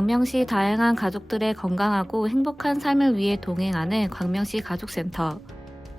광명시 다양한 가족들의 건강하고 행복한 삶을 위해 동행하는 광명시 가족센터.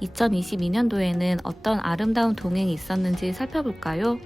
2022년도에는 어떤 아름다운 동행이 있었는지 살펴볼까요?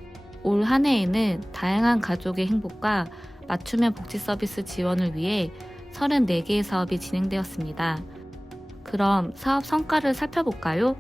올 한 해에는 다양한 가족의 행복과 맞춤형 복지 서비스 지원을 위해 34개의 사업이 진행되었습니다. 그럼 사업 성과를 살펴볼까요?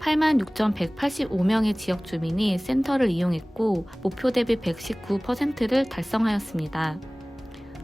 86,185명의 지역 주민이 센터를 이용했고 목표 대비 119%를 달성하였습니다.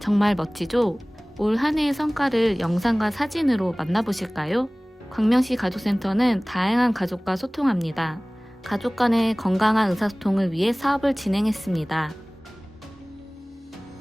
정말 멋지죠? 올 한 해의 성과를 영상과 사진으로 만나보실까요? 광명시 가족센터는 다양한 가족과 소통합니다. 가족 간의 건강한 의사소통을 위해 사업을 진행했습니다.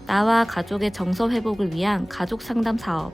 나와 가족의 정서 회복을 위한 가족 상담 사업.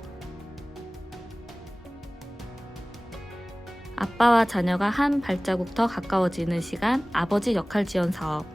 아빠와 자녀가 한 발자국 더 가까워지는 시간 아버지 역할 지원 사업.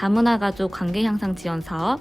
다문화 가족 관계 향상 지원 사업.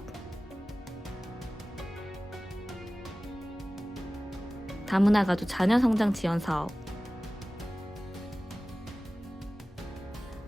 다문화 가족 자녀 성장 지원 사업.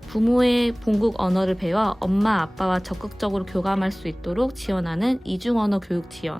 부모의 본국 언어를 배워 엄마 아빠와 적극적으로 교감할 수 있도록 지원하는 이중 언어 교육 지원.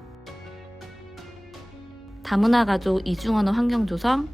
다문화 가족 이중 언어 환경 조성.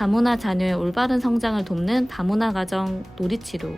다문화 자녀의 올바른 성장을 돕는 다문화 가정 놀이 치료.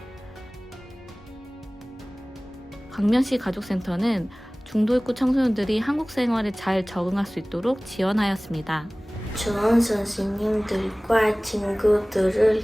광명시 가족센터는 중도입구 청소년들이 한국 생활에 잘 적응할 수 있도록 지원하였습니다. 좋은 선생님들과 친구들을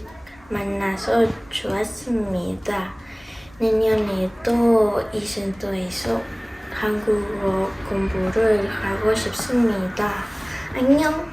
만나서 좋았습니다. 내년에도 이 센터에서 한국어 공부를 하고 싶습니다. 안녕!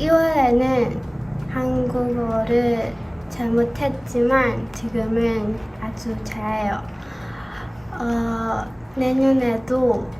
1월에는 한국어를 잘못했지만 지금은 아주 잘해요. 어, 내년에도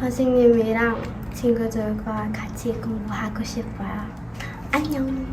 선생님이랑 친구들과 같이 공부하고 싶어요. 안녕.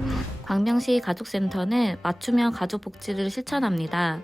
광명시 가족센터는 맞춤형 가족 복지를 실천합니다.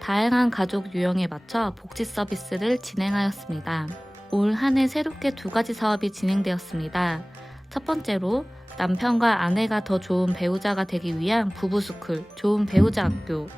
다양한 가족 유형에 맞춰 복지 서비스를 진행하였습니다. 올 한 해 새롭게 두 가지 사업이 진행되었습니다. 첫 번째로 남편과 아내가 더 좋은 배우자가 되기 위한 부부스쿨 좋은 배우자 학교.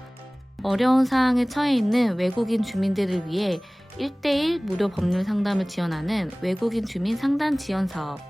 어려운 상황에 처해 있는 외국인 주민들을 위해 1대1 무료 법률 상담을 지원하는 외국인 주민 상담 지원 사업.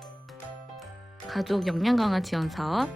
가족 역량 강화 지원 사업.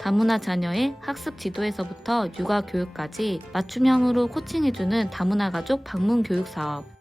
다문화 자녀의 학습 지도에서부터 육아 교육까지 맞춤형으로 코칭해주는 다문화 가족 방문 교육 사업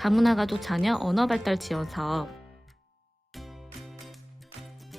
다문화 가족 자녀 언어 발달 지원 사업.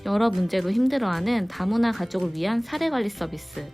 여러 문제로 힘들어하는 다문화 가족을 위한 사례 관리 서비스.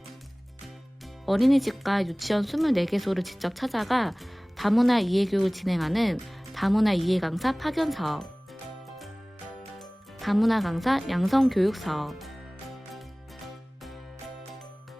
어린이집과 유치원 24개소를 직접 찾아가 다문화 이해교육을 진행하는 다문화 이해 강사 파견 사업. 다문화 강사 양성 교육 사업.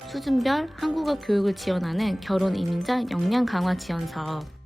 수준별 한국어 교육을 지원하는 결혼 이민자 역량 강화 지원 사업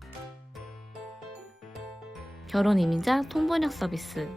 결혼 이민자 통번역 서비스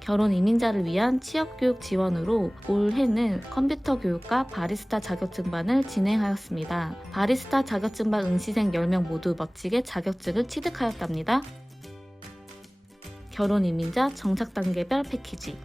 결혼 이민자를 위한 취업 교육 지원으로 올해는 컴퓨터 교육과 바리스타 자격증반을 진행하였습니다. 바리스타 자격증반 응시생 10명 모두 멋지게 자격증을 취득하였답니다. 결혼 이민자 정착 단계별 패키지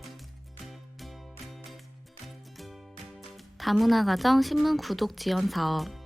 다문화 가정 신문 구독 지원 사업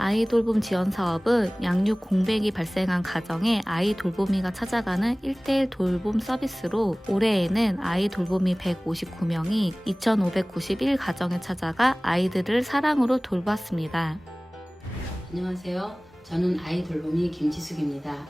아이 돌봄 지원 사업은 양육 공백이 발생한 가정에 아이 돌보미가 찾아가는 1대1 돌봄 서비스로 올해에는 아이 돌보미 159명이 2,591 가정에 찾아가 아이들을 사랑으로 돌봤습니다. 안녕하세요. 저는 아이 돌보미 김지숙입니다.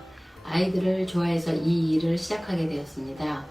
아이들을 좋아해서 이 일을 시작하게 되었습니다.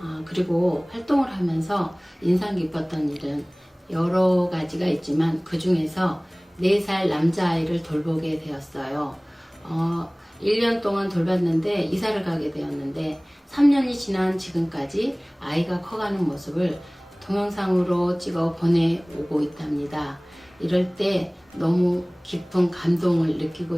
아, 그리고 활동을 하면서 인상 깊었던 일은 여러 가지가 있지만 그 중에서 4살 남자아이를 돌보게 되었어요. 어, 1년 동안 돌봤는데 이사를 가게 되었는데 3년이 지난 지금까지 아이가 커가는 모습을 동영상으로 찍어 보내오고 있답니다. 이럴 때 너무 깊은 감동을 느끼고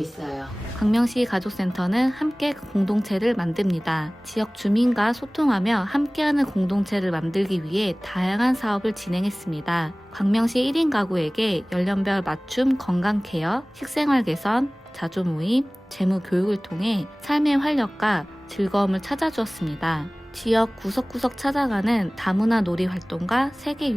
있어요. 광명시 가족센터는 함께 공동체를 만듭니다. 지역 주민과 소통하며 함께하는 공동체를 만들기 위해 다양한 사업을 진행했습니다. 광명시 1인 가구에게 연령별 맞춤 건강 케어, 식생활 개선, 자조 모임, 재무 교육을 통해 삶의 활력과 즐거움을 찾아주었습니다. 지역 구석구석 찾아가는 다문화 놀이 활동과 세계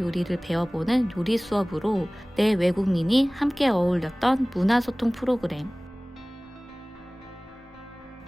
요리를 배워보는 요리 수업으로 내 외국민이 함께 어울렸던 문화소통 프로그램.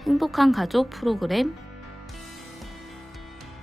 행복한 가족 프로그램.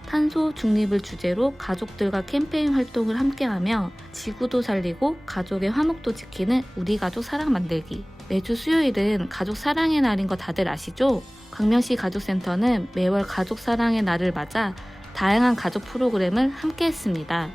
탄소 중립을 주제로 가족들과 캠페인 활동을 함께하며 지구도 살리고 가족의 화목도 지키는 우리 가족 사랑 만들기. 매주 수요일은 가족 사랑의 날인 거 다들 아시죠? 광명시 가족센터는 매월 가족 사랑의 날을 맞아 다양한 가족 프로그램을 함께 했습니다.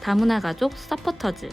다문화 가족 서포터즈.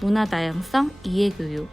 문화 다양성 이해 교육.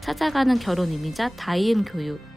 찾아가는 결혼 이미자 다이음 교육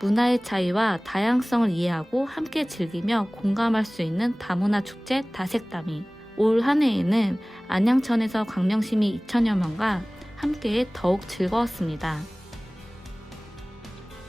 문화의 차이와 다양성을 이해하고 함께 즐기며 공감할 수 있는 다문화 축제 다색다미. 올 한 해에는 안양천에서 광명시민 2천여 명과 함께 더욱 즐거웠습니다.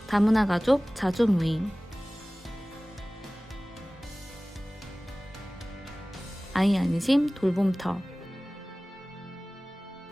다문화 가족 자주 모임. 아이 안심 돌봄터.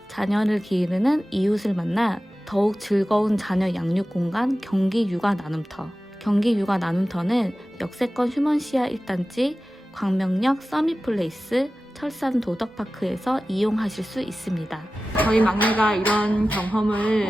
자녀를 기르는 이웃을 만나 더욱 즐거운 자녀 양육 공간 경기 육아 나눔터. 경기 육아 나눔터는 역세권 휴먼시아 1단지 광명역 서밋플레이스 철산 도덕파크에서 이용하실 수 있습니다. 저희 막내가 이런 경험을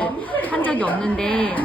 한 적이 없는데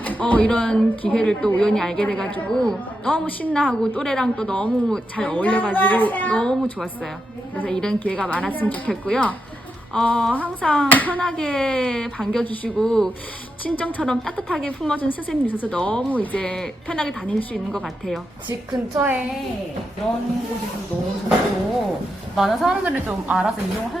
어, 이런 기회를 또 우연히 알게 돼가지고 너무 신나하고 또래랑 또 너무 잘 어울려가지고 너무 좋았어요. 그래서 이런 기회가 많았으면 좋겠고요. 어, 항상 편하게 반겨주시고 친정처럼 따뜻하게 품어준 선생님이 있어서 너무 이제 편하게 다닐 수 있는 것 같아요. 집 근처에 이런 곳이 좀 너무 좋고 많은 사람들이 좀 알아서 이용하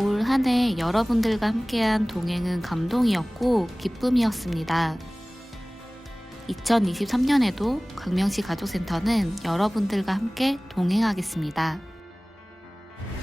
올 한 해 여러분들과 함께한 동행은 감동이었고 기쁨이었습니다. 2023년에도 광명시 가족센터는 여러분들과 함께 동행하겠습니다.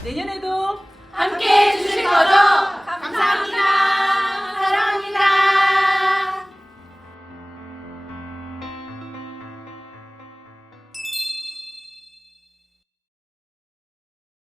내년에도 함께 해주실 거죠? 감사합니다.